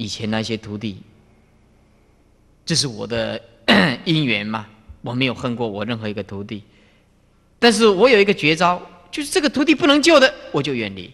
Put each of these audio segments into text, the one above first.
以前那些徒弟，这是我的 因缘嘛，我没有恨过我任何一个徒弟，但是我有一个绝招，就是这个徒弟不能救的，我就远离。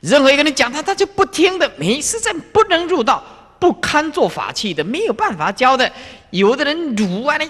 任何一个人讲他，他就不听的，没实在不能入道，不堪做法器的，没有办法教的。有的人儒啊，你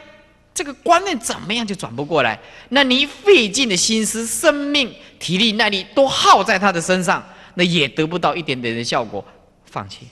这个观念怎么样就转不过来？那你费尽的心思、生命、体力、耐力都耗在他的身上，那也得不到一点点的效果，放弃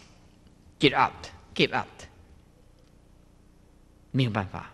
，get out，give out，没有办法。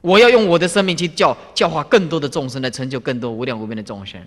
我要用我的生命去教教化更多的众生，来成就更多无量无边的众生，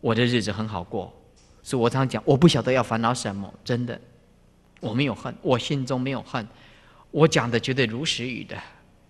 我的日子很好过。所以我常讲，我不晓得要烦恼什么，真的，我没有恨，我心中没有恨，我讲的绝对如实语的，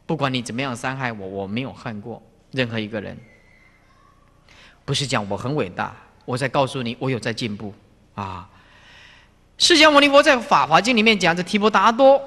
不管你怎么样伤害我，我没有恨过任何一个人。不是讲我很伟大，我在告诉你，我有在进步啊。释迦牟尼佛在《法华经》里面讲，这提婆达多，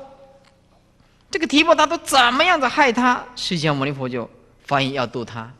这个提婆达多怎么样子害他，释迦牟尼佛就翻译要度他，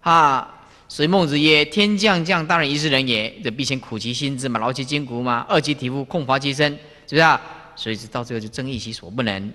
啊。所以孟子曰：“天将降大任于斯人也，这必先苦其心志嘛，劳其筋骨嘛，饿其体肤，空乏其身，是不是啊？所以是到最后就争一其所不能。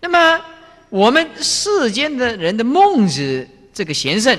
那么我们世间的人的孟子这个贤圣，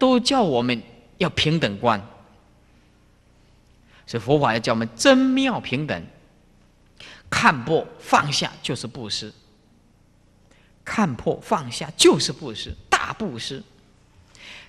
都叫我们要平等观。所以佛法要叫我们真妙平等，看破放下就是布施，看破放下就是布施，大布施。”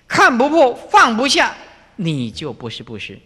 看不破放不下，你就不是布施。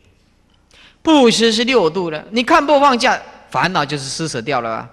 布施是六度的，你看破放下，烦恼就是施舍掉了。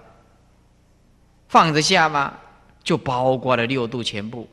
放得下吗？就包括了六度全部。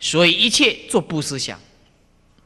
所以一切做布施相，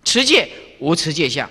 持戒无持戒相，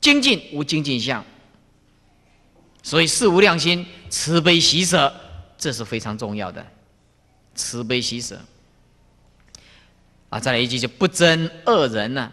精进无精进相。所以事无量心，慈悲喜舍，这是非常重要的。慈悲喜舍。啊，再来一句就不争恶人呢。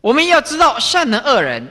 我们要知道善人恶人，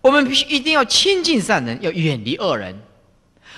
我们必须一定要亲近善人，要远离恶人。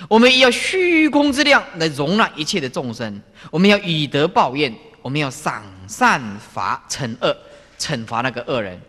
我们要虚空之量来容纳一切的众生。我们要以德报怨，我们要赏善罚惩恶，惩罚那个恶人。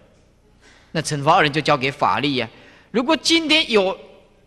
那惩罚人就交给法力呀。如果今天有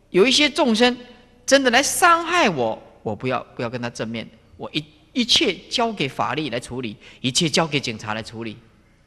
有一些众生真的来伤害我，我不要不要跟他正面，我一。一切交给法律来处理，一切交给警察来处理，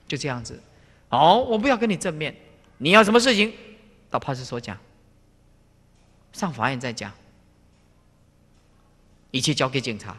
就这样子。哦，我不要跟你正面，你要什么事情，到派出所讲，上法院再讲，一切交给警察。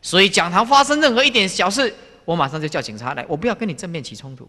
所以讲堂发生任何一点小事，我马上就叫警察来，我不要跟你正面起冲突，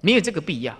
没有这个必要。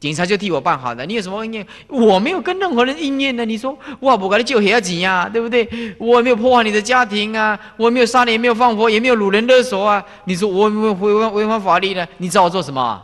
警察就替我办好了，你有什么恩怨？我没有跟任何人恩怨呢。你说我不给你救下钱呀，对不对？我没有破坏你的家庭啊，我没有杀你，也没有放火，也没有掳人勒索啊。你说我没有违反违反法律呢？你找我做什么？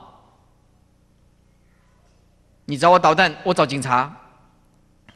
你找我捣蛋，我找警察，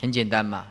很简单嘛。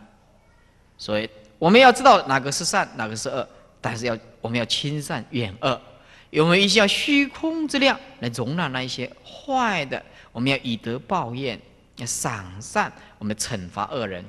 所以我们要知道哪个是善，哪个是恶，但是要我们要亲善远恶，有没有一些虚空之量来容纳那一些坏的。我们要以德报怨，要赏善，我们惩罚恶人。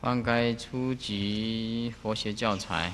翻开初级佛学教材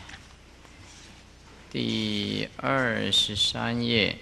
第二十三页。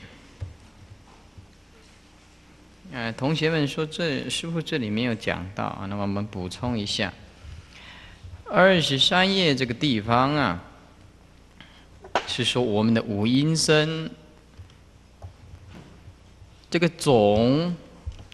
呃，同学们说这师傅这里没有讲到啊，那么我们补充一下。二十三页这个地方啊，是说我们的五阴身。这个总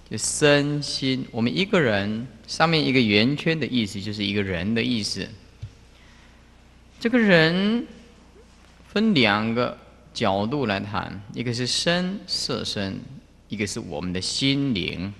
就身心，我们一个人上面一个圆圈的意思，就是一个人的意思。这个人分两个角度来谈，一个是身色身，一个是我们的心灵。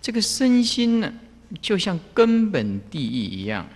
这个身心呢，就像根本地义一样，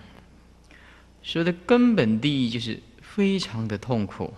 说的根本地义就是非常的痛苦，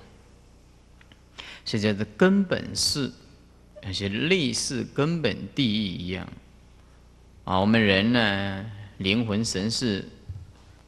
是叫做根本是。那些类似根本地义一样啊，我们人呢，灵魂神识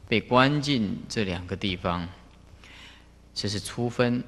被关进这两个地方，这是初分。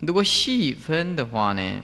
如果细分的话呢，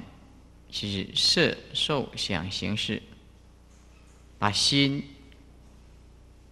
其实色、受、想、行、识，把心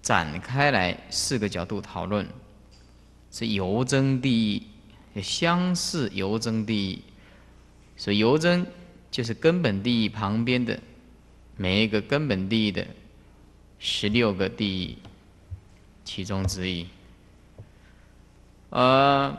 展开来四个角度讨论，是游增地义，相似游增地义，所以游增。就是根本地义旁边的每一个根本地义的十六个地义其中之一。呃，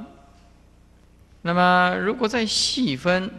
那么如果再细分，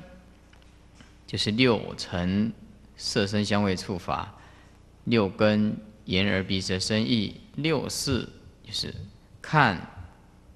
就是六尘色身香味触法，六根眼耳鼻舌身意，六识就是看、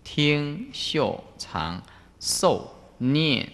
听、嗅、尝、受、念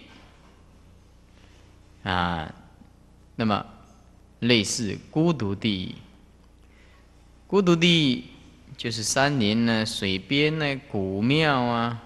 啊。那么类似孤独地，孤独地。就是山林呢，水边呢，古庙啊。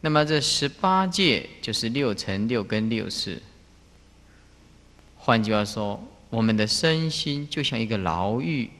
那么这十八界就是六乘、六跟、六识。换句话说，我们的身心就像一个牢狱，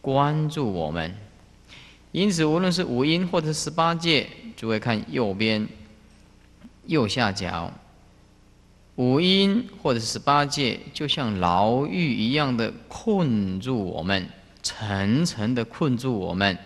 关注我们。因此，无论是五阴或者十八界，诸位看右边右下角，五阴或者十八界就像牢狱一样的困住我们。层层的困住我们，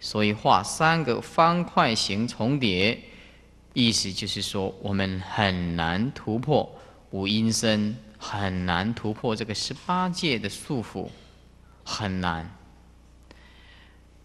所以画三个方块形重叠，意思就是说我们很难突破五阴身，很难突破这个十八界的束缚，很难。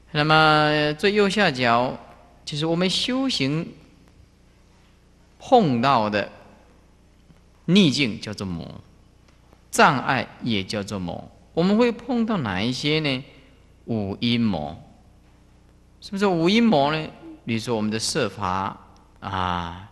那么最右下角就是我们修行碰到的逆境，叫做魔；障碍也叫做魔。我们会碰到哪一些呢？五阴魔，是不是五阴魔呢？比如说我们的色法啊，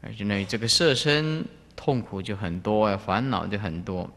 而且呢，这个色身痛苦就很多啊，烦恼就很多。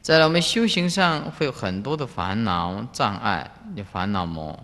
再来，我们修行上会有很多的烦恼障碍，有烦恼魔。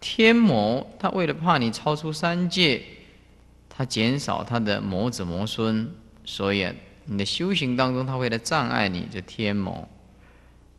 天魔他为了怕你超出三界，他减少他的魔子魔孙，所以。你的修行当中，他会来障碍你，这天谋、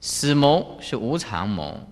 死谋是无常谋，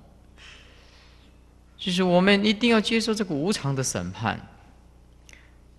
就是我们一定要接受这个无常的审判。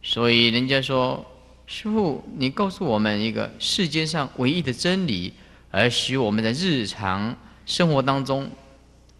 所以人家说，师傅，你告诉我们一个世间上唯一的真理，而使我们在日常生活当中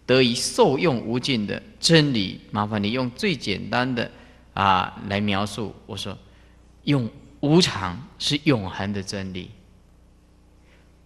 得以受用无尽的真理，麻烦你用最简单的啊来描述。我说，用。无常是永恒的真理，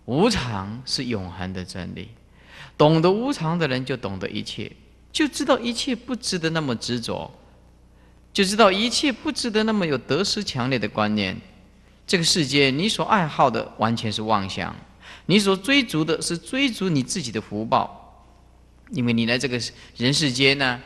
无常是永恒的真理。懂得无常的人，就懂得一切，就知道一切不值得那么执着，就知道一切不值得那么有得失强烈的观念。这个世界，你所爱好的完全是妄想，你所追逐的是追逐你自己的福报，因为你来这个人世间呢，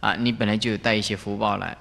啊，你本来就有带一些福报来。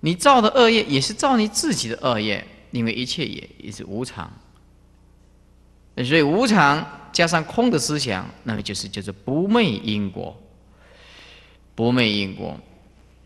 你造的恶业也是造你自己的恶业，因为一切也也是无常，所以无常加上空的思想，那么就是叫做不昧因果。不昧因果，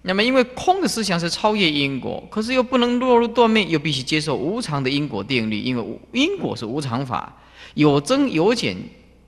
那么因为空的思想是超越因果，可是又不能落入断灭，又必须接受无常的因果定律，因为因果是无常法，有增有减，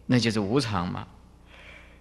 那就是无常嘛，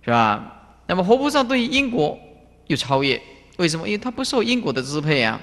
是吧？那么活菩萨对于因果又超越。为什么？因为他不受因果的支配啊。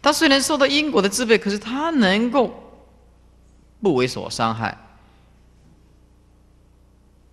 他虽然受到因果的支配，可是他能够不为所伤害。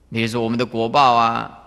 比如说我们的果报啊，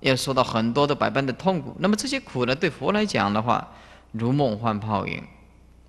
要受到很多的百般的痛苦。那么这些苦呢，对佛来讲的话，如梦幻泡影，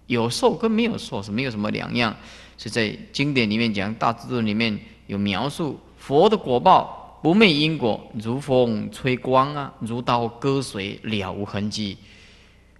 有受跟没有受是没有什么两样。是在经典里面讲，《大智度》里面有描述佛的果报。不昧因果，如风吹光啊，如刀割水，了无痕迹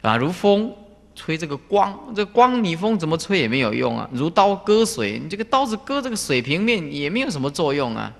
啊。如风吹这个光，这光你风怎么吹也没有用啊。如刀割水，你这个刀子割这个水平面也没有什么作用啊。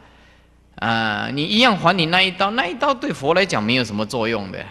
啊，你一样还你那一刀，那一刀对佛来讲没有什么作用的。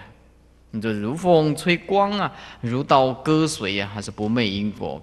你这如风吹光啊，如刀割水呀，还是不昧因果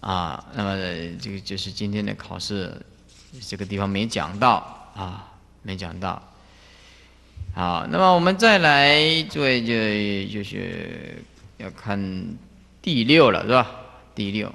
啊？那么这个就是今天的考试。这个地方没讲到啊，没讲到。好，那么我们再来，诸位就就是要看第六了，是吧？第六，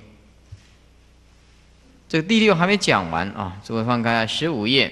这个第六还没讲完啊，诸位翻开十五页，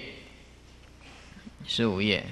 十五页，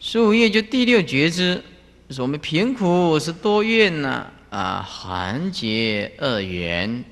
十五页就第六觉知，是我们贫苦是多怨呐啊，寒结恶缘。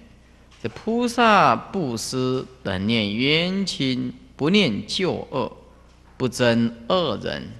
这菩萨布施等念冤亲，不念旧恶，不憎恶人。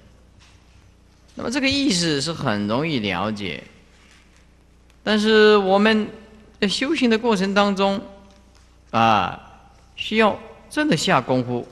那么这个意思是很容易了解，但是我们在修行的过程当中，啊，需要真的下功夫。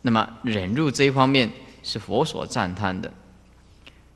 那么忍辱这一方面是佛所赞叹的。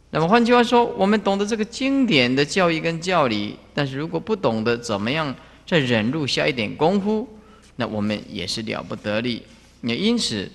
那么换句话说，我们懂得这个经典的教义跟教理，但是如果不懂得怎么样在忍辱下一点功夫，那我们也是了不得力。也因此，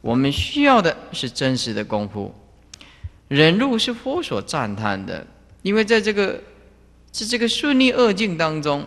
我们需要的是真实的功夫。忍辱是佛所赞叹的，因为在这个在这个顺利恶境当中，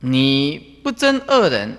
你不憎恶人，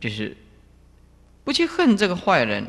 就是不去恨这个坏人，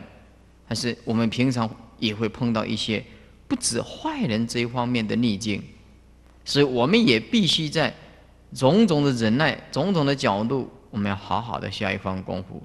还是我们平常也会碰到一些不止坏人这一方面的逆境，所以我们也必须在种种的忍耐、种种的角度，我们要好好的下一番功夫。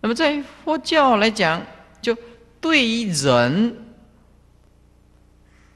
那么在佛教来讲，就对于人。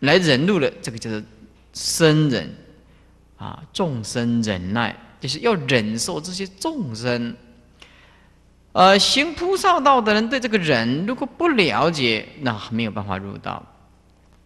来忍辱的这个叫做生忍啊，众生忍耐，就是要忍受这些众生。呃，行菩萨道的人对这个忍如果不了解，那没有办法入道。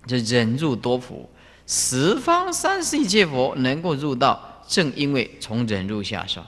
就忍辱多福，十方三世一切佛能够入道，正因为从忍辱下手。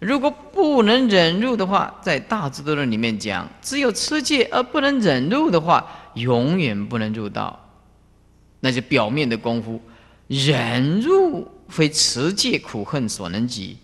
如果不能忍辱的话，在大智度论里面讲，只有持戒而不能忍辱的话，永远不能入道。那就表面的功夫，忍辱非持戒苦恨所能及，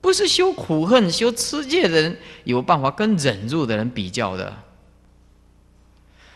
不是修苦恨、修持戒的人有办法跟忍辱的人比较的。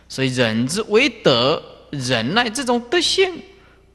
所以忍之为德，忍耐这种德性，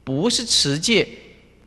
不是持戒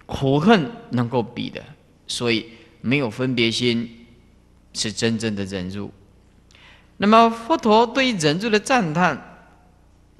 苦恨能够比的。所以没有分别心，是真正的忍辱。那么佛陀对于忍辱的赞叹，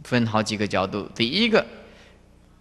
分好几个角度。第一个。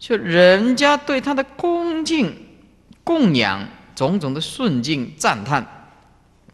就人家对他的恭敬、供养、种种的顺境赞叹，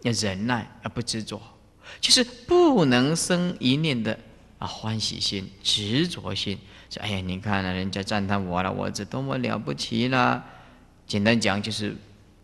要忍耐而不执着，就是不能生一念的啊欢喜心、执着心。说哎呀，你看了人家赞叹我了，我这多么了不起啦！简单讲，就是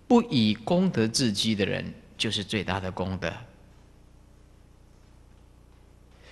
不以功德自居的人，就是最大的功德。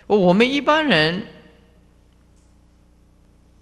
我们一般人。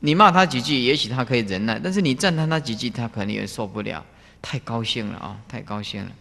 你骂他几句，也许他可以忍耐；但是你赞叹他几句，他可能也受不了。太高兴了啊！太高兴了，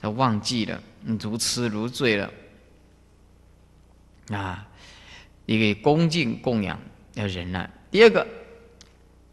他忘记了，如痴如醉了。啊，一个恭敬供养要忍耐。第二个，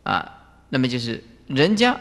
啊，那么就是人家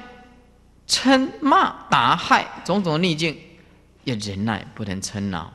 嗔骂打害种种逆境，要忍耐，不能嗔恼。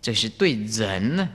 这是对人呢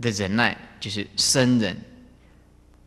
的忍耐，就是生人。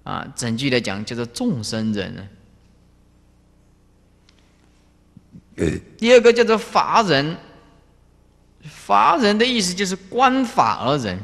啊，整句来讲叫做众生人呢。第二个叫做法人，法人的意思就是观法而人。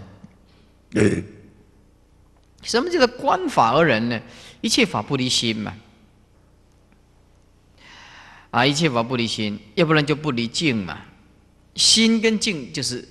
什么叫做观法而人呢？一切法不离心嘛。啊，啊一切法不离心，要不然就不离境嘛。心跟境就是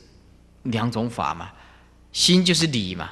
两种法嘛。心就是理嘛，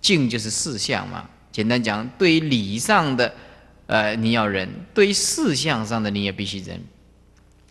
境就是事相嘛。简单讲，对于理上的，呃，你要忍；对于事相上的，你也必须忍。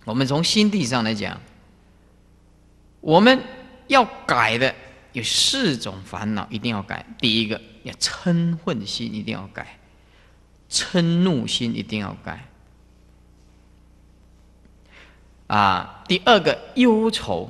我们从心地上来讲，我们要改的有四种烦恼，一定要改。第一个，要嗔恨心一定要改，嗔怒心一定要改。啊，第二个忧愁，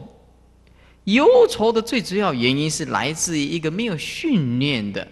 忧愁的最主要原因是来自于一个没有训练的。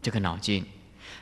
这个脑筋，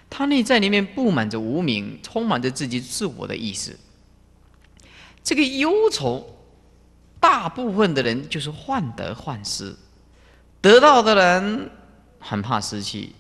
他内在里面布满着无名，充满着自己自我的意识。这个忧愁，大部分的人就是患得患失，得到的人很怕失去，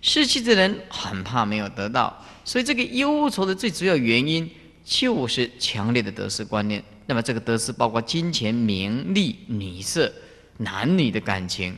失去的人很怕没有得到。所以，这个忧愁的最主要原因就是强烈的得失观念。那么，这个得失包括金钱、名利、女色、男女的感情。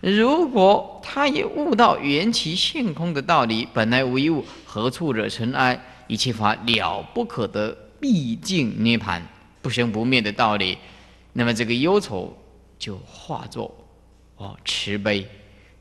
如果他也悟到缘起性空的道理，本来无一物，何处惹尘埃？一切法了不可得，毕竟涅盘，不生不灭的道理，那么这个忧愁就化作哦慈悲，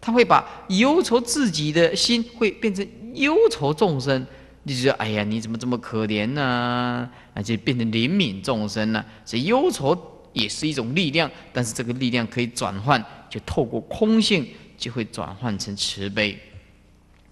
他会把忧愁自己的心会变成忧愁众生，你就说哎呀你怎么这么可怜呢？那就变成怜悯众生了。所以忧愁。也是一种力量，但是这个力量可以转换，就透过空性就会转换成慈悲，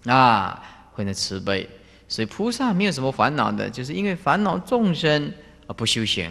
啊，会成慈悲。所以菩萨没有什么烦恼的，就是因为烦恼众生而不修行，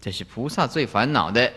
这是菩萨最烦恼的。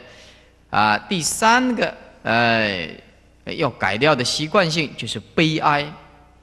啊，第三个，呃，要改掉的习惯性就是悲哀，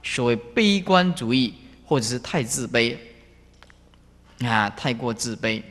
所谓悲观主义，或者是太自卑，啊，太过自卑。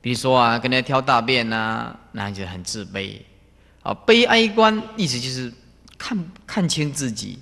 比如说啊，跟人家挑大便呐，那就很自卑。啊，悲哀观意思就是看看清自己，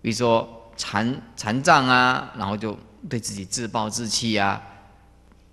比如说残残障啊，然后就对自己自暴自弃啊，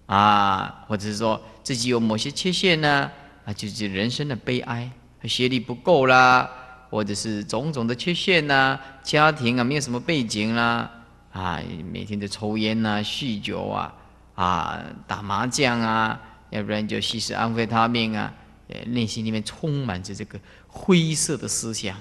啊，或者是说。自己有某些缺陷呢，啊，就是人生的悲哀，学历不够啦，或者是种种的缺陷呐，家庭啊没有什么背景啦，啊，每天都抽烟呐、酗酒啊，啊，打麻将啊，要不然就吸食安非他命啊，呃，内心里面充满着这个灰色的思想，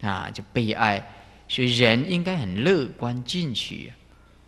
啊，就悲哀，所以人应该很乐观进取，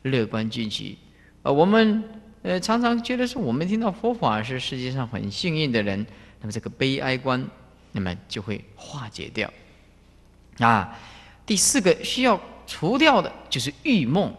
乐观进取，啊，我们。呃，常常觉得说我们听到佛法是世界上很幸运的人，那么这个悲哀观，那么就会化解掉。啊，第四个需要除掉的就是郁梦、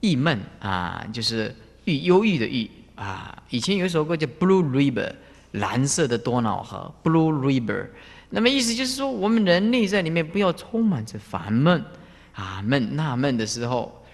郁闷啊，就是郁忧郁的郁啊。以前有一首歌叫《Blue River》，蓝色的多瑙河，Blue River。那么意思就是说，我们人内在里面不要充满着烦闷啊、闷纳闷的时候，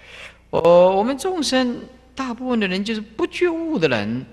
呃，我们众生。大部分的人就是不觉悟的人，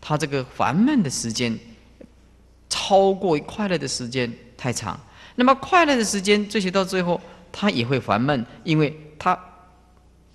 他这个烦闷的时间超过快乐的时间太长。那么快乐的时间追求到最后，他也会烦闷，因为他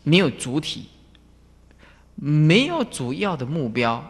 没有主体，没有主要的目标。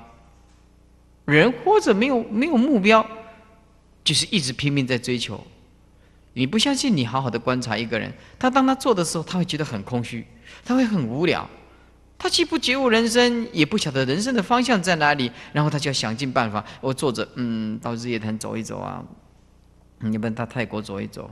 人或者没有没有目标，就是一直拼命在追求。你不相信？你好好的观察一个人，他当他做的时候，他会觉得很空虚，他会很无聊。他既不觉悟人生，也不晓得人生的方向在哪里，然后他就要想尽办法。我坐着，嗯，到日月潭走一走啊，你不到泰国走一走，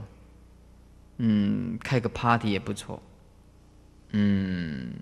嗯，开个 party 也不错，嗯，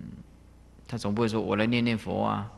他总不会说我来念念佛啊，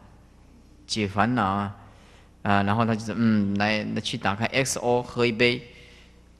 解烦恼啊，啊，然后他就是嗯，来来去打开 XO 喝一杯，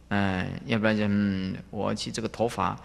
嗯，要不然就嗯，我去这个头发。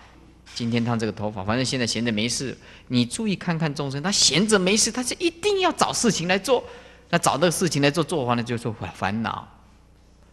今天烫这个头发，反正现在闲着没事。你注意看看众生，他闲着没事，他是一定要找事情来做。那找这个事情来做，做完了就说烦恼。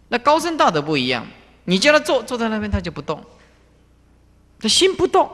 那高深大德不一样，你叫他坐，坐在那边他就不动，他心不动，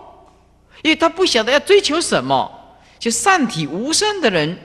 因为他不晓得要追求什么。就善体无声的人，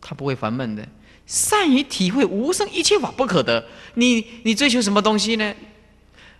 他不会烦闷的。善于体会无声一切法不可得。你你追求什么东西呢？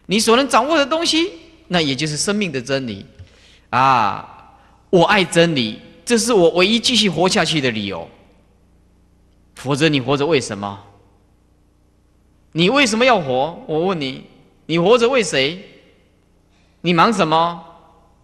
你所能掌握的东西。那也就是生命的真理，啊！我爱真理，这是我唯一继续活下去的理由。否则你活着为什么？你为什么要活？我问你，你活着为谁？你忙什么？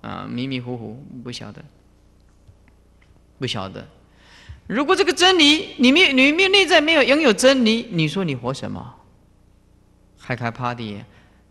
啊，迷迷糊糊，不晓得，不晓得。如果这个真理，你没你没内在没有拥有真理，你说你活什么？开开 party，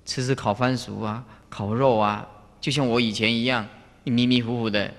吃吃烤番薯啊！烤肉啊，就像我以前一样，迷迷糊糊的，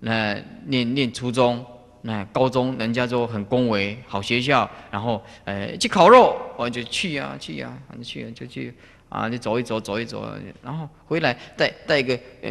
那念念初中，那高中人家都很恭维好学校，然后呃去烤肉，我就去呀去呀，反正去就去啊，你走一走走一走，然后回来带带一个呃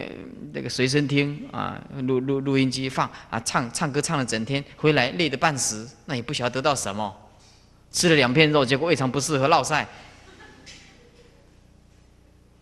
那个随身听啊，录录录音机放啊，唱唱歌唱了整天，回来累得半死，那也不晓得得到什么，吃了两片肉，结果胃肠不适合落晒。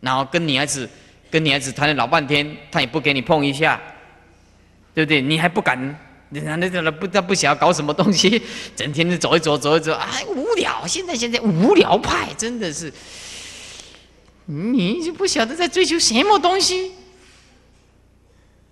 然后跟女孩子，跟女孩子谈了老半天，他也不给你碰一下，对不对？你还不敢，人家那个不他不想要搞什么东西，整天就走一走，走一走，哎，无聊。现在现在无聊派真的是，你就不晓得在追求什么东西，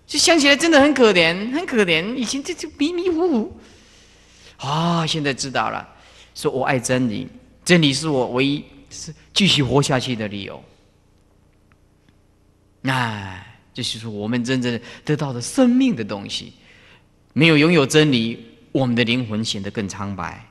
就想起来真的很可怜，很可怜。以前这就迷迷糊糊，啊，现在知道了，说我爱真理，真理是我唯一是继续活下去的理由。哎，这就是我们真正得到的生命的东西。没有拥有真理，我们的灵魂显得更苍白，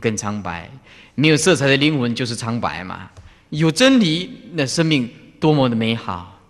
更苍白。没有色彩的灵魂就是苍白嘛。有真理，那生命多么的美好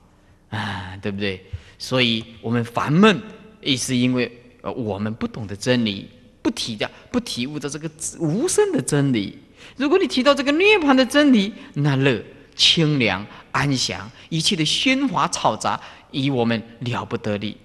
啊，对不对？所以我们烦闷，也是因为呃我们不懂得真理，不体的不体悟到这个无声的真理。如果你提到这个涅槃的真理，那乐清凉安详，一切的喧哗嘈杂与我们了不得的，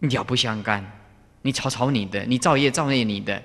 了不相干。你吵吵你的，你造业造业你的，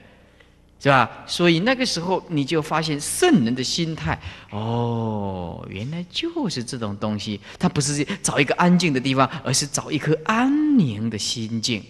是吧？所以那个时候你就发现圣人的心态，哦，原来就是这种东西。他不是找一个安静的地方，而是找一颗安宁的心境。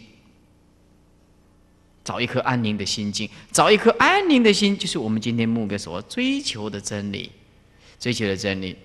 找一颗安宁的心境，找一颗安宁的心，就是我们今天目标所追求的真理，追求的真理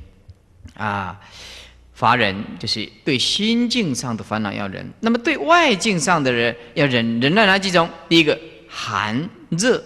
啊！乏人就是对心境上的烦恼要忍，那么对外境上的人要忍，忍耐哪几种？第一个寒热，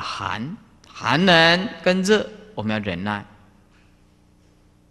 寒寒冷跟热，我们要忍耐，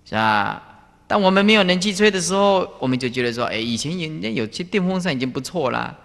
是吧？当我们没有冷气吹的时候，我们就觉得说，哎，以前人家有些电风扇已经不错了。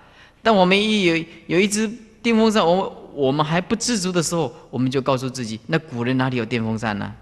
但我们一有有一只电风扇，我我们还不知足的时候，我们就告诉自己：那古人哪里有电风扇呢？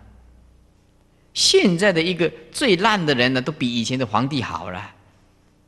现在的一个最烂的人呢，都比以前的皇帝好了，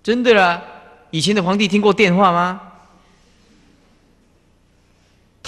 真的啦！以前的皇帝听过电话吗？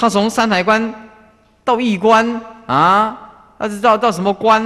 他从山海关到驿关啊，他是到到什么关？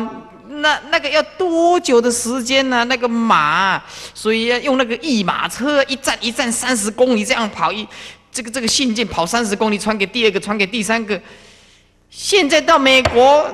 那那个要多久的时间呢？那个马，所以要用那个驿马车，一站一站三十公里这样跑，一这个这个信件跑三十公里，传给第二个，传给第三个。现在到美国，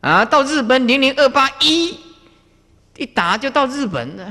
啊，到日本零零二八一，一打就到日本了。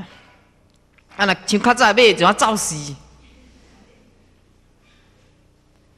啊，那请卡在背，怎么造死？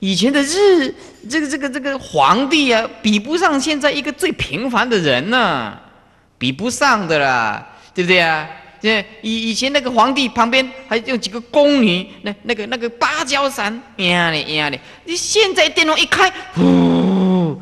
以前的日，这个这个这个皇帝啊，比不上现在一个最平凡的人呢，比不上的啦，对不对啊？这以以前那个皇帝旁边还有几个宫女，那那个那个芭蕉扇，呀嘞呀嘞，你现在电风一开，呼，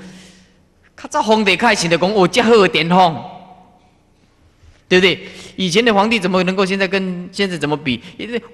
较早皇帝开始的讲，我这好电风，对不对？以前的皇帝怎么能够现在跟现在怎么比？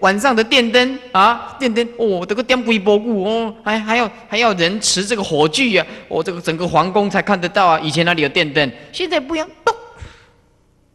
晚上的电灯啊，电灯哦，这个电鬼波固哦，还还要还要人持这个火炬呀，我这个整个皇宫才看得到啊。以前哪里有电灯？现在不一样，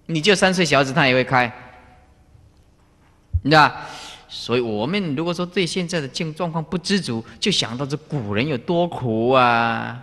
你就三岁小孩子他也会开，你知道？所以我们如果说对现在的境状况不知足，就想到这古人有多苦啊。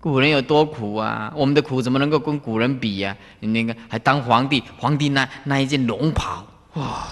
古人有多苦啊！我们的苦怎么能够跟古人比呀？你那个还当皇帝，皇帝那那一件龙袍，哇！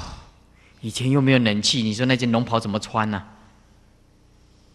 以前又没有冷气，你说那件龙袍怎么穿呢？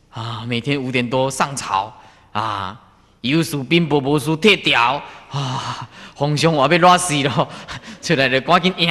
啊，每天五点多上朝啊，有士兵步步书铁条啊，皇上我要热死了，出来了赶紧赢。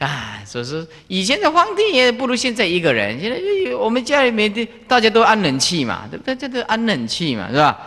啊，所以说以前的皇帝也不如现在一个人。现在我们家里面的大家都安冷气嘛，对不对？这都安冷气嘛，是吧？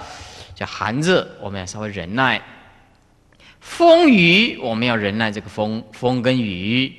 叫寒热，我们要稍微忍耐；风雨，我们要忍耐这个风风跟雨。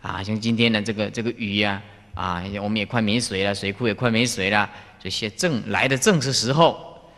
啊，像今天的这个这个雨呀，啊，我们也快没水了，水库也快没水了，这些正来的正是时候。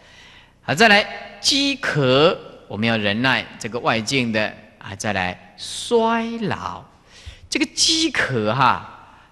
好，再来饥渴，我们要忍耐这个外境的啊，再来衰老。这个饥渴哈，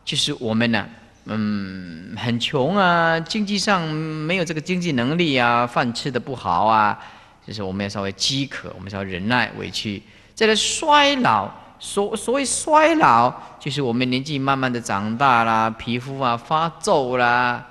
就是我们呢，嗯，很穷啊，经济上没有这个经济能力啊，饭吃的不好啊，就是我们要稍微饥渴，我们要忍耐委屈。再来衰老，所所谓衰老，就是我们年纪慢慢的长大啦，皮肤啊发皱啦，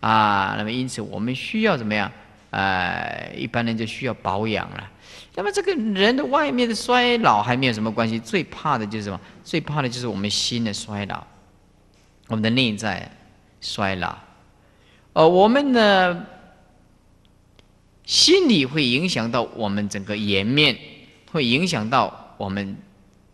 啊，那么因此我们需要怎么样？呃，一般人就需要保养了。那么这个人的外面的衰老还没有什么关系，最怕的就是什么？最怕的就是我们心的衰老，我们的内在衰老。呃，我们呢，心理会影响到我们整个颜面，会影响到我们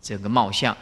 整个貌相。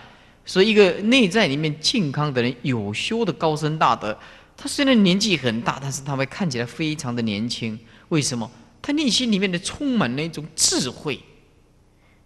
所以，一个内在里面健康的人，有修的高深大德，他虽然年纪很大，但是他会看起来非常的年轻。为什么？他内心里面的充满了一种智慧，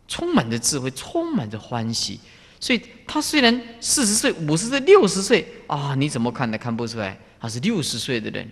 充满着智慧，充满着欢喜，所以他虽然四十岁、五十岁、六十岁啊，你怎么看都看不出来他是六十岁的人，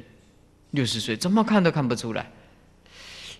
六十岁怎么看都看不出来。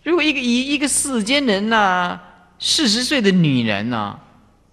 如果一个一一个世间人呐，四十岁的女人呐，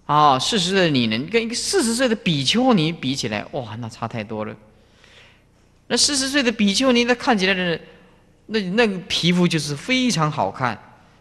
啊，四十岁的女人跟一个四十岁的比丘尼比起来，哇，那差太多了。那四十岁的比丘尼，那看起来的。那那个皮肤就是非常好看，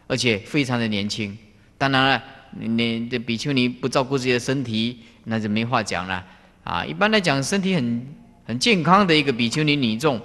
而且非常的年轻。当然了，你这比丘尼不照顾自己的身体，那就没话讲了啊。一般来讲，身体很很健康的一个比丘尼女众，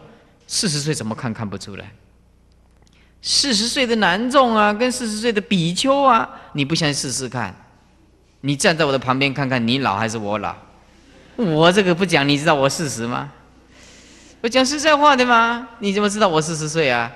四十岁怎么看看不出来？四十岁的男众啊，跟四十岁的比丘啊，你不相信试试看？你站在我的旁边看看，你老还是我老？我这个不讲，你知道我四十吗？我讲实在话的吗？你怎么知道我四十岁啊？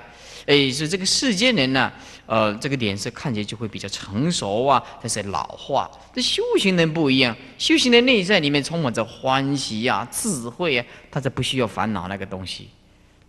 哎，是这个世间人呢，呃，这个脸色看起来就会比较成熟啊，但是老化。这修行人不一样，修行的内在里面充满着欢喜呀、智慧啊，他才不需要烦恼那个东西。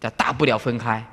他大不了分开，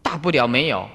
大不了没有，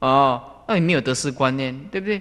哦，那你没有得失观念，对不对？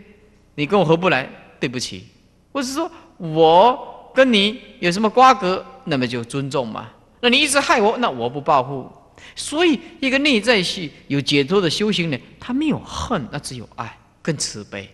你跟我合不来，对不起。或是说我跟你有什么瓜葛，那么就尊重嘛。那你一直害我，那我不报复。所以，一个内在系有解脱的修行人，他没有恨，那只有爱跟慈悲。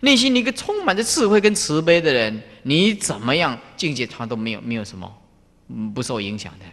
内心一个充满着智慧跟慈悲的人，你怎么样境界他都没有没有什么，嗯，不受影响的。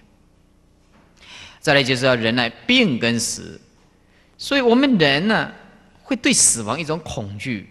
再来就是要忍耐病跟死，所以我们人呢会对死亡一种恐惧。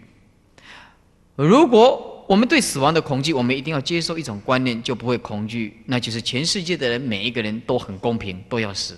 如果我们对死亡的恐惧，我们一定要接受一种观念，就不会恐惧，那就是全世界的人每一个人都很公平，都要死。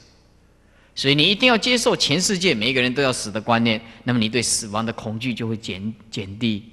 所以你一定要接受全世界每一个人都要死的观念，那么你对死亡的恐惧就会减减低，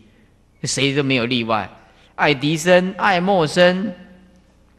谁都没有例外。爱迪生、爱默生、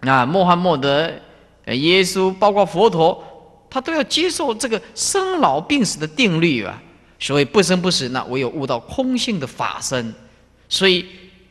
啊，穆罕默德、耶稣，包括佛陀，他都要接受这个生老病死的定律啊。所以不生不死，那唯有悟到空性的法身。所以。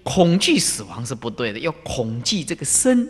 恐惧死亡是不对的，要恐惧这个生，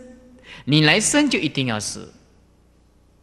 你来生就一定要死，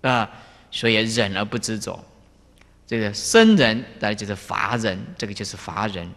啊，所以忍而不知走。这个生人，大家就是法人，这个就是法人，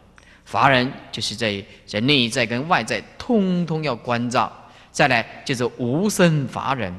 法人就是在在内在跟外在通通要关照。再来就是无生法人，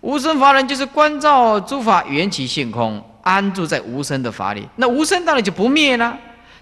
无生法人就是关照诸法缘起性空，安住在无生的法里。那无生当然就不灭了，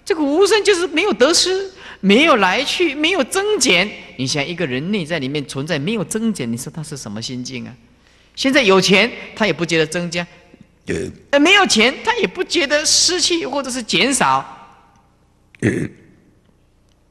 这个无生就是没有得失。没有来去，没有增减。你想一个人内在里面存在没有增减，你说他是什么心境啊？现在有钱，他也不觉得增加；呃，没有钱，他也不觉得失去或者是减少。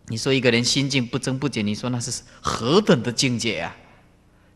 你说一个人心境不增不减，你说那是何等的境界啊？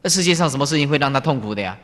那世界上什么事情会让他痛苦的呀？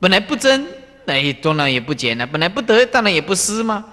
本来不增，那当然也不减了；本来不得，当然也不失吗？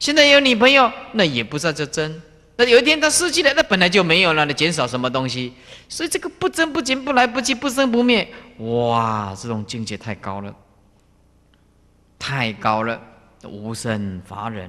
现在有女朋友，那也不在这增。那有一天他失去了，那本来就没有了，你减少什么东西？所以这个不增不减、不来不去、不生不灭，哇，这种境界太高了，太高了！无生法忍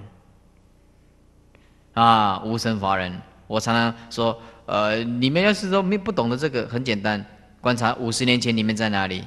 啊，无生法忍。我常常说，呃，你们要是说没不懂得这个，很简单，观察五十年前你们在哪里，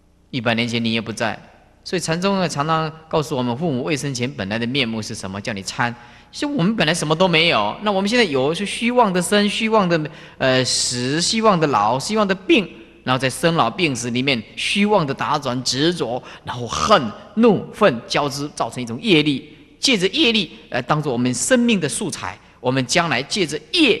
一百年前你也不在，所以禅宗常常告诉我们，父母未生前本来的面目是什么？叫你参。其实我们本来什么都没有，那我们现在有是虚妄的生、虚妄的呃死、希望的老、希望的病，然后在生老病死里面虚妄的打转执着，然后恨、怒、愤交织，造成一种业力，借着业力来当做我们生命的素材，我们将来借着业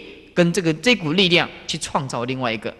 跟这个这股力量去创造另外一个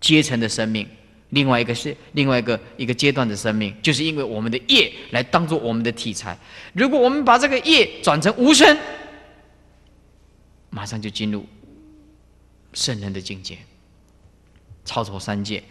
阶层的生命。另外一个是另外一个一个阶段的生命，就是因为我们的业来当做我们的题材。如果我们把这个业转成无声，马上就进入圣人的境界，超脱三界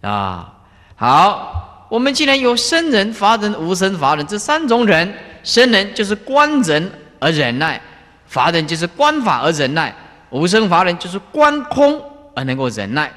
啊！好，我们既然有生人、法人、无生法人这三种人，生人就是观人而忍耐，法人就是观法而忍耐，无生法人就是观空而能够忍耐。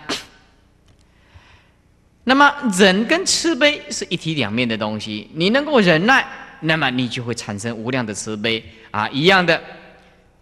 那么忍跟慈悲是一体两面的东西，你能够忍耐，那么你就会产生无量的慈悲啊！一样的，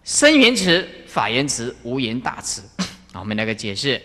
生缘慈，法缘慈，无缘大慈。啊，我们来个解释，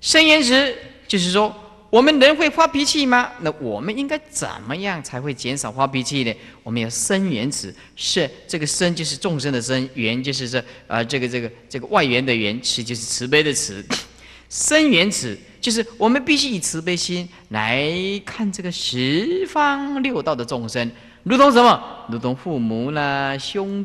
生缘慈就是说，我们人会发脾气吗？那我们应该怎么样才会减少发脾气呢？我们要生缘慈，是这个生就是众生的生，缘就是这啊这个这个这个外缘的缘，慈就是慈悲的慈，生缘慈。就是我们必须以慈悲心来看这个十方六道的众生，如同什么？如同父母啦、兄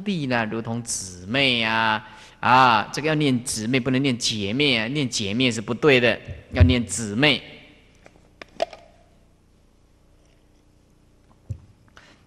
弟啦，如同姊妹呀，啊，这个要念姊妹，不能念姐妹啊，念姐妹是不对的，要念姊妹。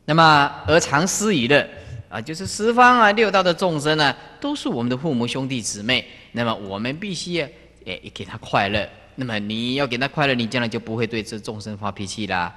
那么而常思语的啊，就是十方啊六道的众生呢，都是我们的父母兄弟姊妹，那么我们必须要诶给他快乐。那么你要给他快乐，你将来就不会对这众生发脾气啦。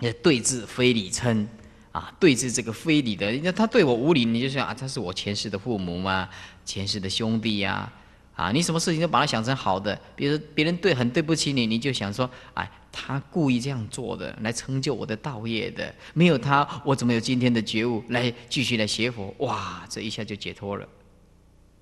也对峙非礼称啊，对峙这个非礼的，那他对我无礼，你就想啊，他是我前世的父母嘛？前世的兄弟呀？啊，你什么事情都把他想成好的，比如别人对很对不起你，你就想说，哎，他故意这样做的，来成就我的道业的，没有他，我怎么有今天的觉悟，来继续来学佛？哇，这一下就解脱了，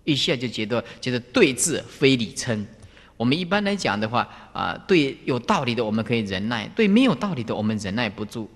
一下就解脱，就是对治非礼称。我们一般来讲的话，啊，对有道理的我们可以忍耐，对没有道理的我们忍耐不住。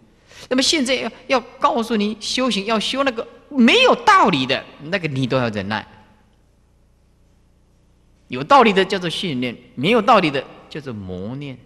那么现在要要告诉你，修行要修那个没有道理的那个，你都要忍耐。有道理的叫做训练，没有道理的叫做磨练。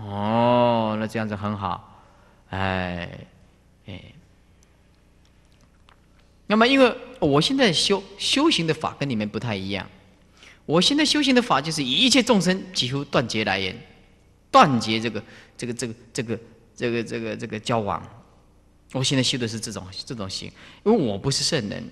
哦，那这样子很好，哎，哎。那么，因为我现在修修行的法跟你们不太一样，我现在修行的法就是一切众生几乎断绝来源，断绝这个这个这个这个这个这个这个交往。我现在修的是这种这种行，因为我不是圣人，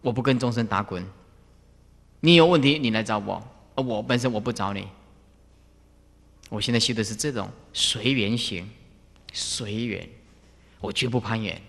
我不跟众生打滚。你有问题，你来找我，而我本身我不找你。我现在修的是这种随缘行，随缘，我绝不攀缘，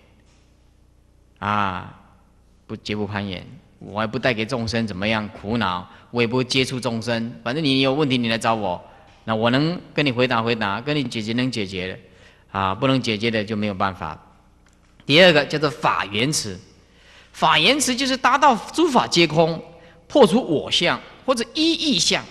啊，不绝不攀缘，我也不带给众生怎么样苦恼，我也不接触众生。反正你有问题，你来找我，那我能跟你回答回答，跟你解决能解决的，啊，不能解决的就没有办法。第二个叫做法缘词，法缘词就是达到诸法皆空。破除我相或者一意相，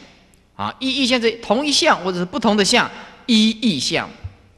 啊，一意相是同一相或者是不同的相，一意相，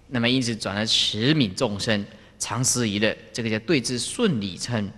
那么因此转而持悯众生，常思一乐，这个叫对治顺理称，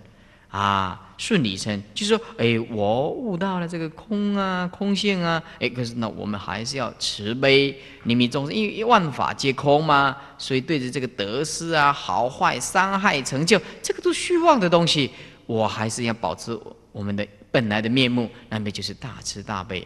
啊，顺理成就是说，哎，我悟到了这个空啊，空性啊，哎，可是那我们还是要慈悲怜悯众生，因为万法皆空嘛，所以对着这个得失啊、好坏、伤害、成就，这个都虚妄的东西，我还是要保持我们的。本来的面目，那么就是大慈大悲。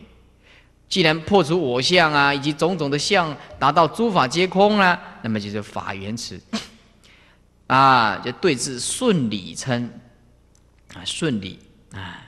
既然破除我相啊，以及种种的相，达到诸法皆空啊，那么就是法缘慈 啊，就对治顺理称啊，顺利啊，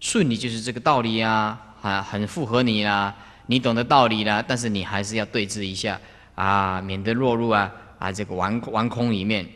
顺利就是这个道理啊，啊，很符合你啦，你懂得道理啦，但是你还是要对峙一下啊，免得落入啊啊这个玩玩空里面，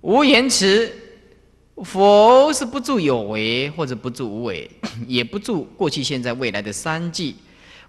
无言辞。佛是不住有为，或者不住无为，也不住过去、现在、未来的三际。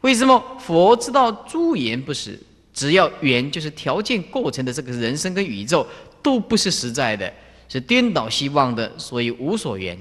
为什么佛知道诸缘不实？只要缘就是条件构成的这个人生跟宇宙都不是实在的，是颠倒希望的，所以无所缘。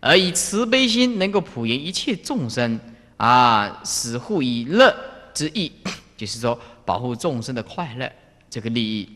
而以慈悲心能够普延一切众生啊，使护以乐之意，就是说保护众生的快乐这个利益。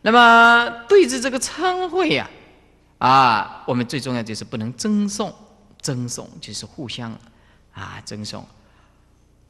那么对着这个参会呀。啊，我们最重要就是不能争送，争送就是互相啊争送。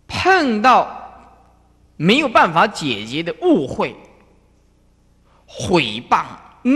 碰到没有办法解决的误会、毁谤、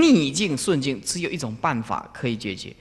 逆境、顺境，只有一种办法可以解决，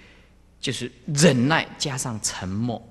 就是忍耐加上沉默。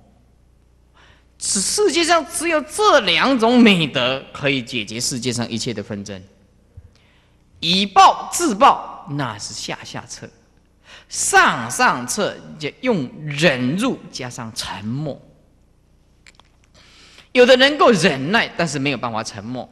世世界上只有这两种美德可以解决世界上一切的纷争。以暴制暴，那是下下策。上上策就用忍辱加上沉默，有的能够忍耐，但是没有办法沉默。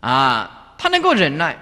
啊，他能够忍耐，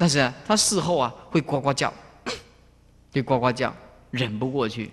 但是他事后啊会呱呱叫，会呱呱叫，忍不过去。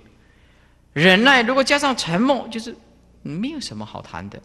忍耐如果加上沉默，就是没有什么好谈的，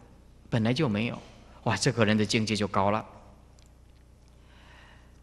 本来就没有。哇，这个人的境界就高了。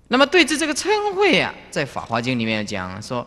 那么对峙这个称谓啊，在《法华经》里面讲说，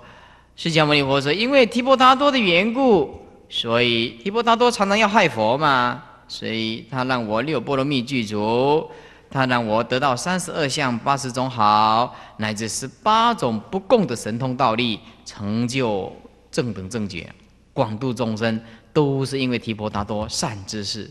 释迦牟尼佛说，因为提婆达多的缘故，所以提婆达多常常要害佛嘛，所以他让我六波罗蜜具足，他让我得到三十二相八十种好，乃至十八种不共的神通道力，成就正等正觉，广度众生，都是因为提婆达多善知识。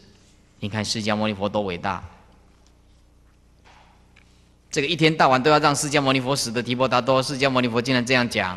你看释迦牟尼佛多伟大！这个一天到晚都要让释迦牟尼佛死的提婆达多，释迦牟尼佛竟然这样讲。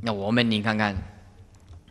那我们你看看，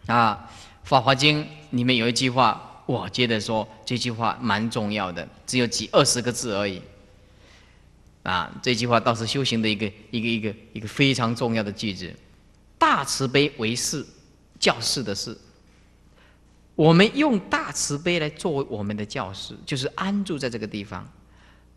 啊，《法华经》里面有一句话，我接着说，这句话蛮重要的，只有几二十个字而已。啊，这句话倒是修行的一个一个一个一个非常重要的句子。大慈悲为事，教事的事。我们用大慈悲来作为我们的教室，就是安住在这个地方，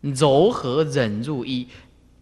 柔和忍入一，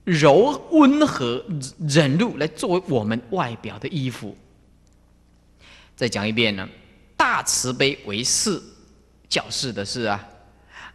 柔温和忍入来作为我们外表的衣服。再讲一遍呢，大慈悲为事，教室的是啊，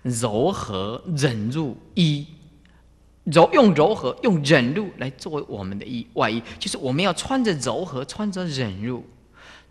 柔和忍入衣，柔用柔和用忍入来作为我们的衣外衣，就是我们要穿着柔和，穿着忍入。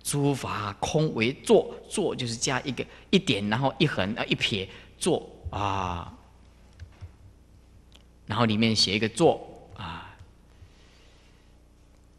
诸法空为坐，坐就是加一个一点，然后一横啊一撇，坐啊，然后里面写一个坐啊，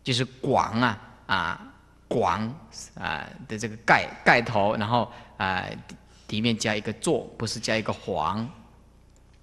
就是广啊啊广啊的这个盖盖头，然后啊里面加一个坐，不是加一个黄。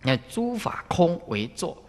那诸法空为坐，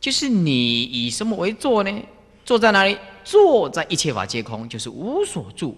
就是你以什么为坐呢？坐在哪里？坐在一切法皆空，就是无所住。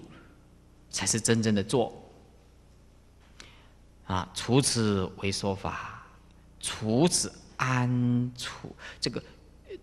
才是真正的坐啊！除此为说法，除此安处这个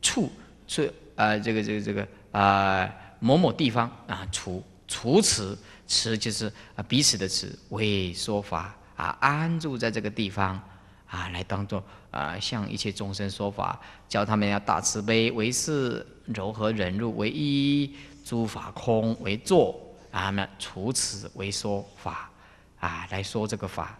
处是啊，这个这个这个啊某某地方啊，除除此此就是啊彼此的慈为说法啊，安住在这个地方啊，来当做啊向一切众生说法，教他们要大慈悲为是，柔和忍辱为一，诸法空为坐。啊，那除此为说法，啊，来说这个法，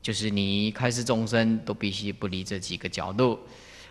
就是你开始众生都必须不离这几个角度。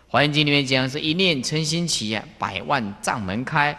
华严经里面讲是一念嗔心起，百万障门开。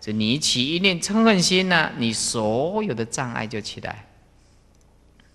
这你起一念嗔恨心呢，你所有的障碍就起来。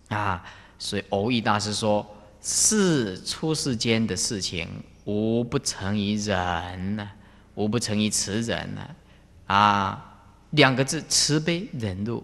啊，所以偶益大师说，是出世间的事情，无不成于人呢，无不成于此人呢，啊。两个字：慈悲忍辱。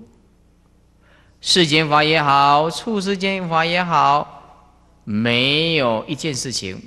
世间法也好，处世间法也好，没有一件事情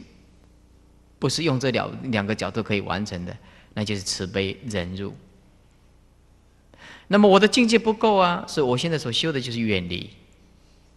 不是用这两两个角度可以完成的，那就是慈悲忍辱。那么我的境界不够啊，所以我现在所修的就是远离，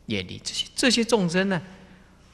远离这些这些众生呢，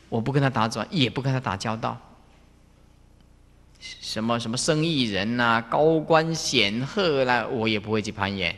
我不跟他打转，也不跟他打交道。什么什么生意人呐，高官显赫啦，我也不会去攀岩；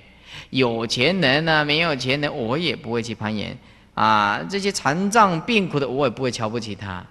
有钱人呐，没有钱人，我也不会去攀岩。啊，这些残障病苦的，我也不会瞧不起他。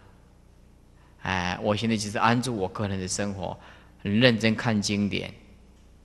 哎，我现在就是安住我个人的生活，很认真看经典，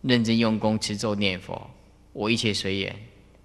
认真用功持咒念佛，我一切随缘。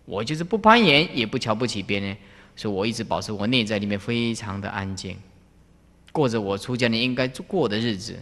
我就是不攀岩，也不瞧不起别人，所以我一直保持我内在里面非常的安静，过着我出家人应该过的日子。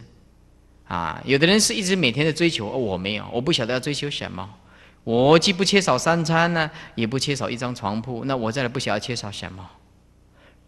啊，有的人是一直每天的追求，而我没有，我不晓得要追求什么。我既不缺少三餐呢，也不缺少一张床铺，那我再来不晓得缺少什么。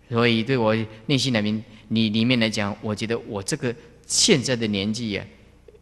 所以对我内心里面，你里面来讲，我觉得我这个现在的年纪呀，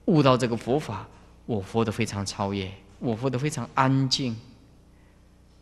悟到这个佛法，我活得非常超越，我活得非常安静，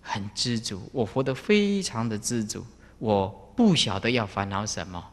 很知足，我活得非常的知足，我不晓得要烦恼什么，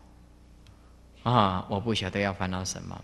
啊，我不晓得要烦恼什么。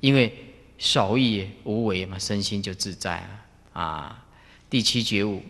因为少欲无为嘛，身心就自在啊啊。第七觉悟，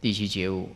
第七觉悟，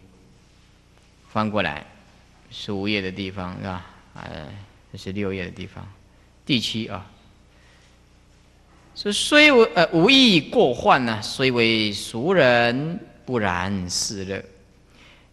翻过来是五页的地方是吧？呃，这是六页的地方。第七啊，是虽为呃无意过患呢，虽为俗人不然是乐。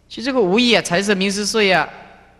其实这个无意啊，财色名食睡啊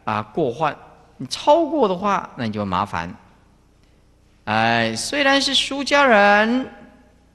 啊过患，你超过的话，那你就麻烦。哎，虽然是出家人，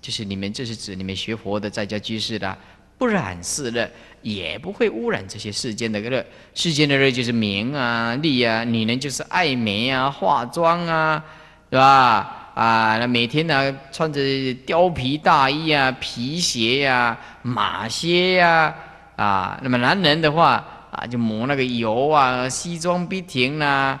就是你们，这是指你们学佛的在家居士的，不染世乐，也不会污染这些世间的乐。世间的乐就是名啊、利啊，女人就是爱美啊、化妆啊，对吧？啊，那每天呢穿着貂皮大衣啊、皮鞋呀、马靴呀，啊，那么男人的话啊，就抹那个油啊，西装笔挺啦。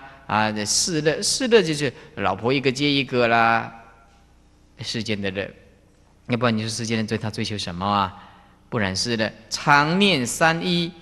啊，这世乐，世乐就是老婆一个接一个啦，世间的乐，要不然你说世间人追他追求什么啊？不然是的，常念三一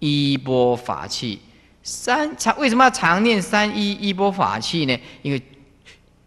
一波法器，三常为什么要常念三一一波法器呢？因为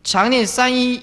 常念三一，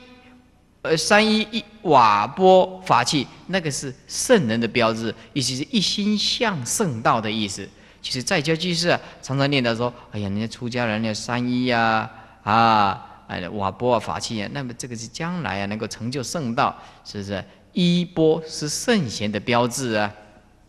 呃，三一一瓦波法器，那个是圣人的标志，意思是一心向圣道的意思。其实在家居士啊，常常念叨说：“哎呀，人家出家人要三一呀，啊，哎，瓦钵啊，法器啊，那么这个是将来啊，能够成就圣道，是不是？衣钵是圣贤的标志啊，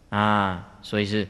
啊，所以是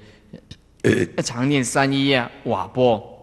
常念三一啊，瓦钵。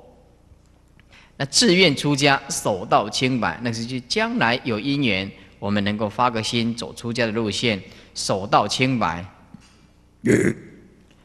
那自愿出家，守道清白，那是就将来有因缘，我们能够发个心，走出家的路线，守道清白。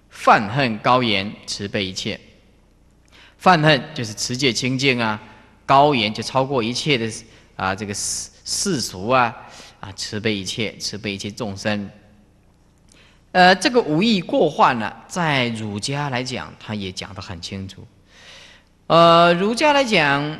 犯恨高言，慈悲一切。犯恨就是持戒清净啊，高言就超过一切的啊，这个世世俗啊啊，慈悲一切，慈悲一切众生。呃，这个无意过患呢，在儒家来讲，他也讲得很清楚。呃，儒家来讲，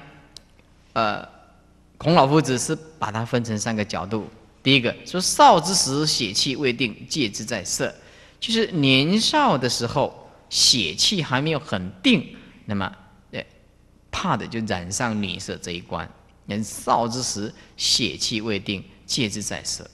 呃，孔老夫子是把它分成三个角度。第一个说，少之时血气未定，戒之在色，就是年少的时候血气还没有很定，那么呃，怕的就染上女色这一关。年少之时血气未定，戒之在色。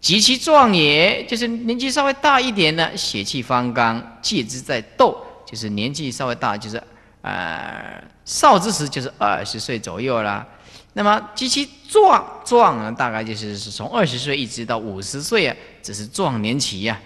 及其壮也，就是年纪稍微大一点呢，血气方刚，戒之在斗。就是年纪稍微大，就是呃少之时，就是二十岁左右啦。那么极其壮壮呢，大概就是是从二十岁一直到五十岁啊，这是壮年期呀，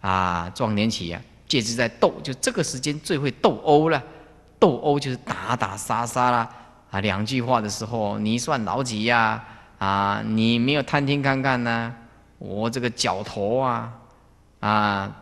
啊壮年期呀，戒之在斗，就这个时间最会斗殴了。斗殴就是打打杀杀啦，啊两句话的时候，你算老几呀？啊你没有探听看看呢？我这个脚头啊，啊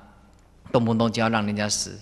动不动就要让人家死。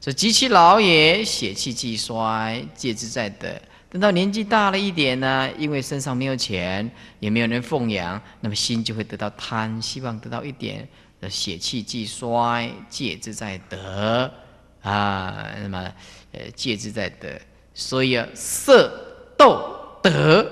说及其老也，血气既衰，戒之在德。等到年纪大了一点呢，因为身上没有钱，也没有人奉养，那么心就会得到贪，希望得到一点的血气既衰，戒之在德啊。那么呃，戒之在德，所以啊，色斗德，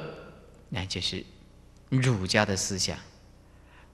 那就是儒家的思想。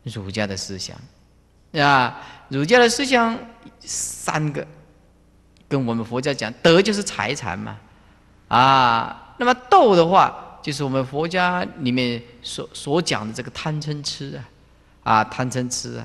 儒家的思想啊，儒家的思想三个。跟我们佛教讲，德就是财产嘛，啊，那么斗的话，就是我们佛家里面所所讲的这个贪嗔痴啊，啊，贪嗔痴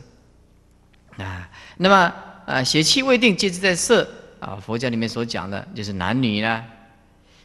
啊，啊，那么啊，血气未定，戒之在色啊，佛教里面所讲的就是男女啦，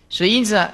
所以因此啊，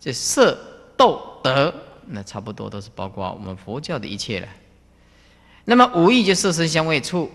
这色斗德，那差不多都是包括我们佛教的一切了。那么无意就色身相位处，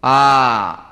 啊。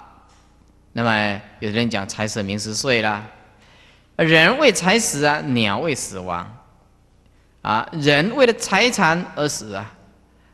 那么有的人讲财死名食睡啦，人为财死啊，鸟为死亡，啊，人为了财产而死啊，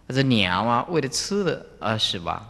或者鸟啊为了吃的而死亡。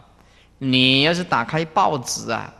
你要是打开报纸啊，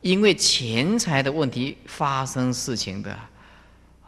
因为钱财的问题发生事情的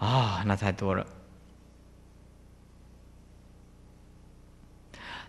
啊，那太多了。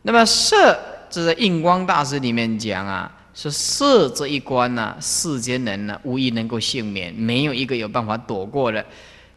那么色，这在印光大师里面讲啊。是色这一关呢，世间人呢，无一能够幸免，没有一个有办法躲过的。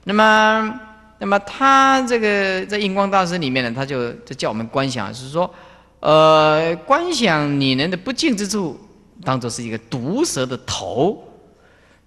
那么，那么他这个在印光大师里面呢，他就就叫我们观想，是说，呃，观想女人的不净之处，当做是一个毒蛇的头。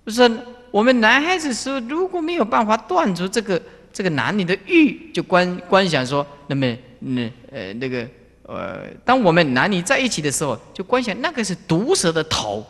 就是我们男孩子说，如果没有办法断除这个这个男女的欲，就观观想说，那么那呃那个。呃，当我们男女在一起的时候，就观想那个是毒蛇的头。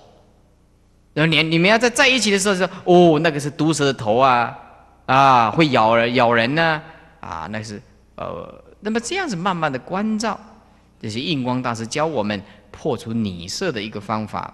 然后你你们要在在一起的时候说，哦，那个是毒蛇的头啊，啊，会咬人咬人呢，啊，那是呃，那么这样子慢慢的关照，这是印光大师教我们破除女色的一个方法。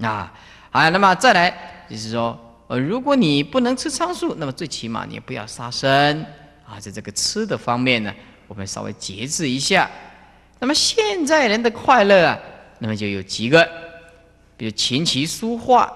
啊，好，那么再来就是说，呃，如果你不能吃仓鼠，那么最起码你不要杀生啊，在这个吃的方面呢。我们稍微节制一下。那么现在人的快乐啊，那么就有几个，比如琴棋书画。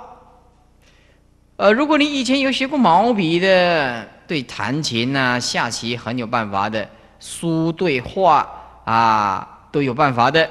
呃，如果你以前有学过毛笔的，对弹琴呐、下棋很有办法的，书对画啊都有办法的，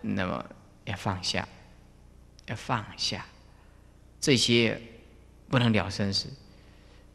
那么要放下，要放下，这些不能了生死。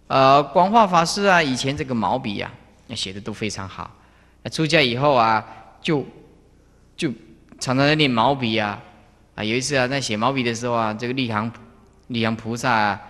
呃，广化法师啊，以前这个毛笔呀，那写的都非常好。啊出家以后啊，就就常常在练毛笔啊，啊，有一次啊，在写毛笔的时候啊，这个立行立行菩萨，啊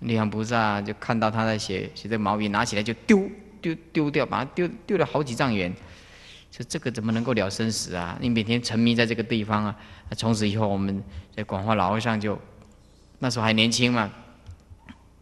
立行菩萨就看到他在写写这个毛笔，拿起来就丢丢丢掉，把它丢丢了好几丈远。说这个怎么能够了生死啊？你每天沉迷在这个地方啊，从此以后我们在广化老和尚就那时候还年轻嘛，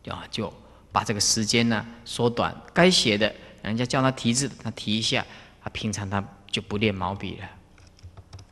啊，就把这个时间呢缩短，该写的。人家叫他提字，他提一下，他平常他就不练毛笔了，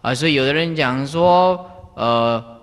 啊，所以有的人讲说，呃，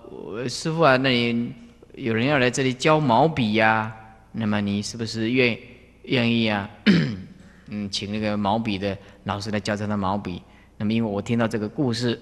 师傅啊，那里有人要来这里教毛笔呀，那么你是不是愿愿意啊？嗯，请那个毛笔的老师来教教他毛笔。那么因为我听到这个故事，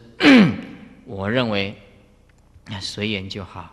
我认为随缘就好。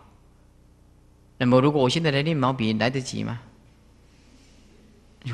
那么如果我现在来练毛笔，来得及吗？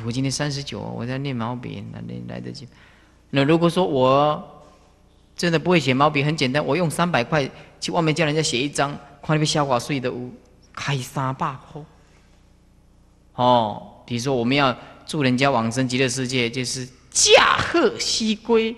我今年三十九，我在练毛笔，那来来得及？那如果说我。真的不会写毛笔，很简单，我用三百块去外面叫人家写一张，看那边消化税的屋，开三百块。哦，比如说我们要祝人家往生极乐世界，就是驾鹤西归，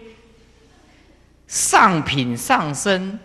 上品上身，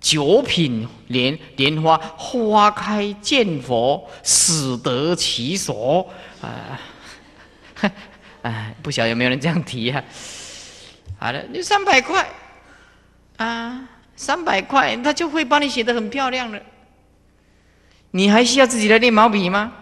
九品莲莲花花开见佛，死得其所。啊，哎，不晓得有没有人这样提啊？好了，你三百块。啊，三百块，他就会帮你写的很漂亮了。你还需要自己来练毛笔吗？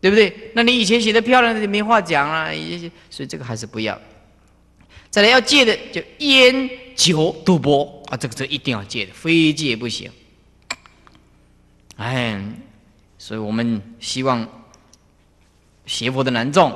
对不对？那你以前写的漂亮的，就没话讲了。所以这个还是不要。再来要戒的，就烟酒赌博啊，这个这一定要戒的，非戒不行。哎，所以我们希望邪佛的难众，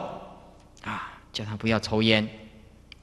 叫他不要抽烟，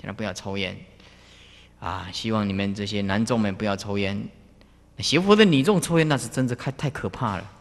叫他不要抽烟。啊，希望你们这些男众们不要抽烟。邪佛的女众抽烟，那是真的太太可怕了。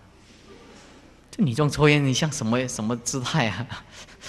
这女众抽烟，你像什么什么姿态啊？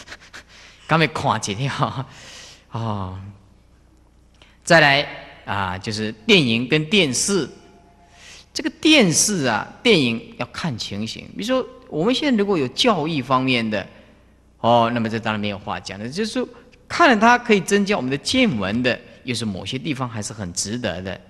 刚被垮几条啊！再来啊，就是电影跟电视。这个电视啊，电影要看情形。比如说，我们现在如果有教育方面的，哦，那么这当然没有话讲了。就是，看了它可以增加我们的见闻的。又是某些地方还是很值得的，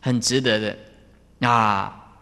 很值得的啊！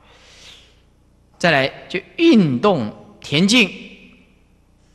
再来就运动田径，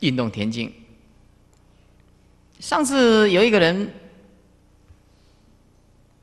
运动田径。上次有一个人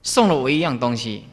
送了我一样东西，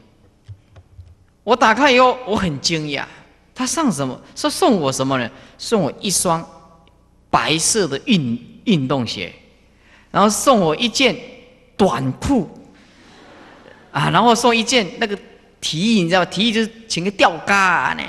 我打开以后我很惊讶，他送什么？说送我什么呢？送我一双白色的运运动鞋，然后送我一件。短裤啊，然后送一件那个提议，你知道吗？提议就是请个吊嘎呢。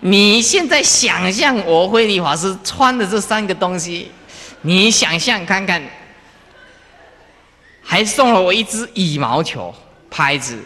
你现在想象我慧理法师穿的这三个东西，你想象看看，还送了我一只羽毛球拍子。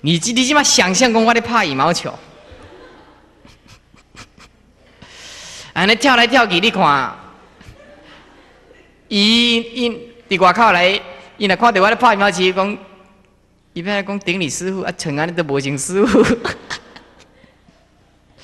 你你起码想象过我在拍羽毛球，啊，你跳来跳去，你看。伊伊伫外口来，伊若看到我咧拍羽毛球，讲，伊要来讲顶你师傅，啊，像安尼都无成师傅，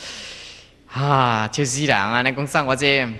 哈，笑死人啊！尼讲送我这，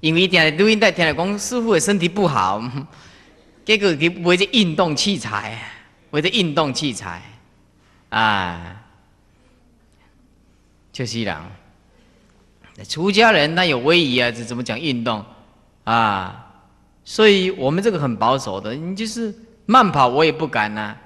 因为听录音带听来讲师傅的身体不好，结果去买只运动器材，买只运动器材，啊，笑死人！出家人那有威仪啊，这怎么讲运动？啊，所以我们这个很保守的，你就是慢跑我也不敢呐，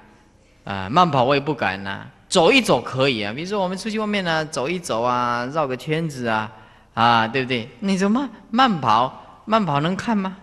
啊，慢跑我也不敢呐，走一走可以啊，比如说我们出去外面呢，走一走啊，绕个圈子啊，啊，对不对？你说慢慢跑，慢跑能看吗？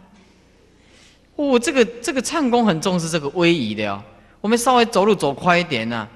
哦，这个这个唱功很重视这个威仪的哦，我们稍微走路走快一点呢，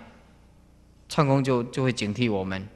唱功就就会警惕我们，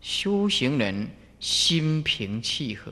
修行人心平气和。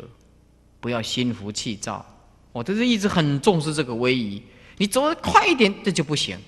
不要心浮气躁，我都是一直很重视这个威仪。你走得快一点，这就不行。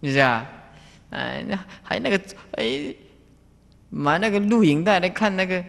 你知道？哎，那还那个哎，买那个录影带来看那个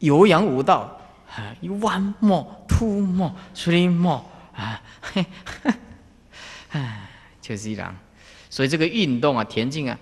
有氧舞蹈，啊，one more，two more，three more，啊，哎，就是这样。所以这个运动啊，田径啊，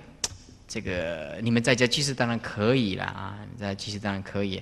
这个你们在家其实当然可以了啊，在其实当然可以。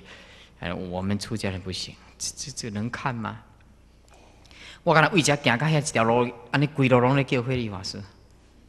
哎，我们出家人不行，这这这能看吗？我刚才为家行到遐一条路，安尼规路拢咧叫慧理法师，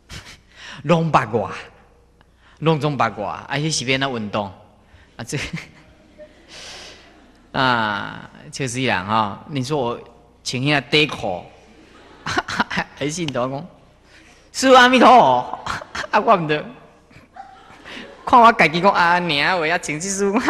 拢八卦，拢中八卦，而且是边那运动啊，这 啊，就是一样哈。你说我请下短裤，还信多讲？师阿弥陀佛，啊，我唔得，看我家己讲啊，娘，我要请技师。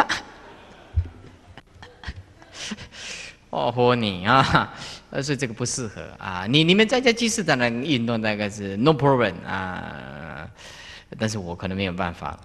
哦，豁你啊！呃，所以这个不适合啊。你你们在家居士当然运动大概是 no problem 啊，但是我可能没有办法。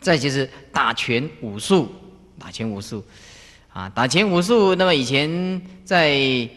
再就是打拳武术，打拳武术，啊，打拳武术。那么以前在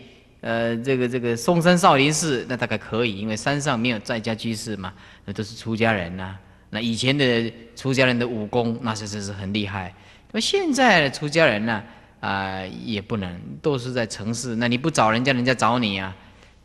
呃这个这个嵩山少林寺，那大概可以，因为山上没有在家居士嘛，那都是出家人呐。那以前的出家人的武功，那是真是很厉害。那么现在的出家人呢，啊，也不能，都是在城市。那你不找人家，人家找你啊。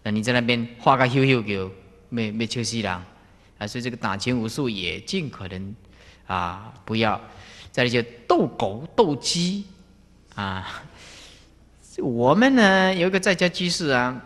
那你在那边画个修修狗，没没秋西郎啊，所以这个打拳武术也尽可能。啊，不要，再就斗狗斗鸡，啊，我们呢有一个在家居士啊，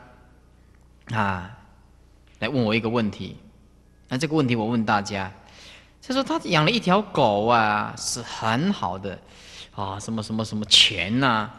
啊，来问我一个问题，那这个问题我问大家，他说他养了一条狗啊，是很好的，啊，什么什么什么钱呐，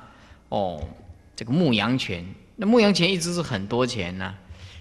哦，这个牧羊犬，那牧羊犬一直是很多钱呐，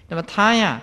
那么他呀，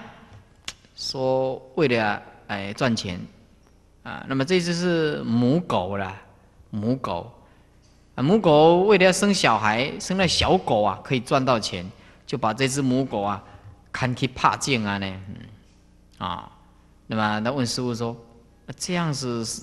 说为了哎赚钱。啊，那么这只是母狗啦，母狗，啊，母狗为了要生小孩，生了小狗啊，可以赚到钱，就把这只母狗啊，看去怕境啊呢，啊，那么他问师傅说，这样子是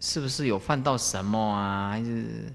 是不是有犯到什么啊？还是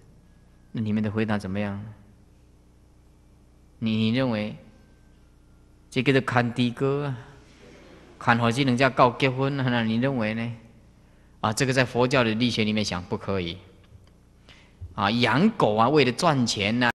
那你们的回答怎么样？你你认为这个是看的哥，看好几人家搞结婚，那你认为呢？啊，这个在佛教的力学里面讲不可以。啊，养狗啊，为了赚钱呢。